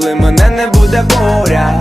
коли мене не буде боря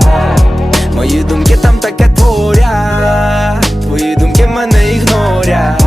Мої думки там таке творя, Твої думки мене ігнорять.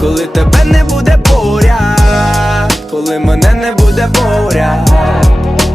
Коли тебе не буде боря, коли мене не буде поряд.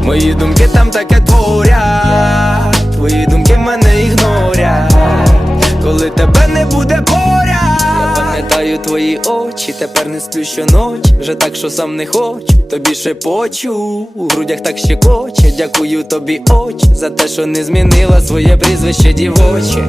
Мої думки там таке творя. Твої думки твої очі, тепер не сплю щоночі. Вже так, що сам не хочу, тобі шепочу У грудях так щекоче, дякую тобі очі За те, що не змінила своє прізвище дівоче.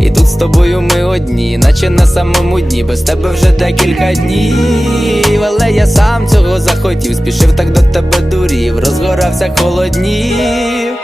І тут з тобою ми одні, наче на самому дні, без тебе вже декілька днів, але я сам цього захотів, спішив так до тебе дурів, розгорався холоднів.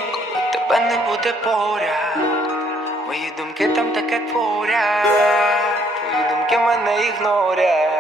Тебе не буде поряд, мої думки там таке творять, твої думки мене ігнорять,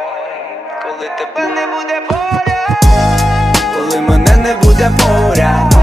коли тебе не буде поряд, коли мене не буде поряд,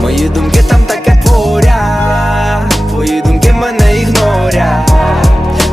мої думки там таке творять, твої думки мене ігнорять,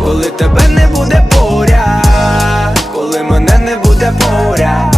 коли тебе не буде поряд, коли мене не буде поряд,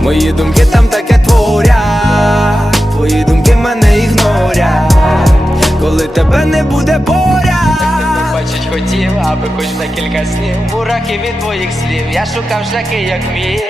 мої думки там таке творять, твої думки коли тебе не буде поряд. Бачить хотів, аби хоч декілька снів, мурахи від твоїх слів, я шукав шляхи, як міг.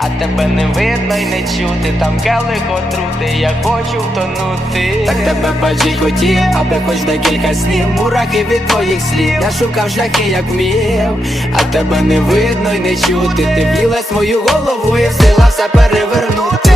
А тебе не видно й не чути, там келих отрути, я хочу втонути. Так тебе бачить хотів, аби хоч декілька снів, мураки від твоїх слів, я шукав шляхи, як вмів, а тебе не видно й не чути, ти в'їлась мою голову і сила все перевернути.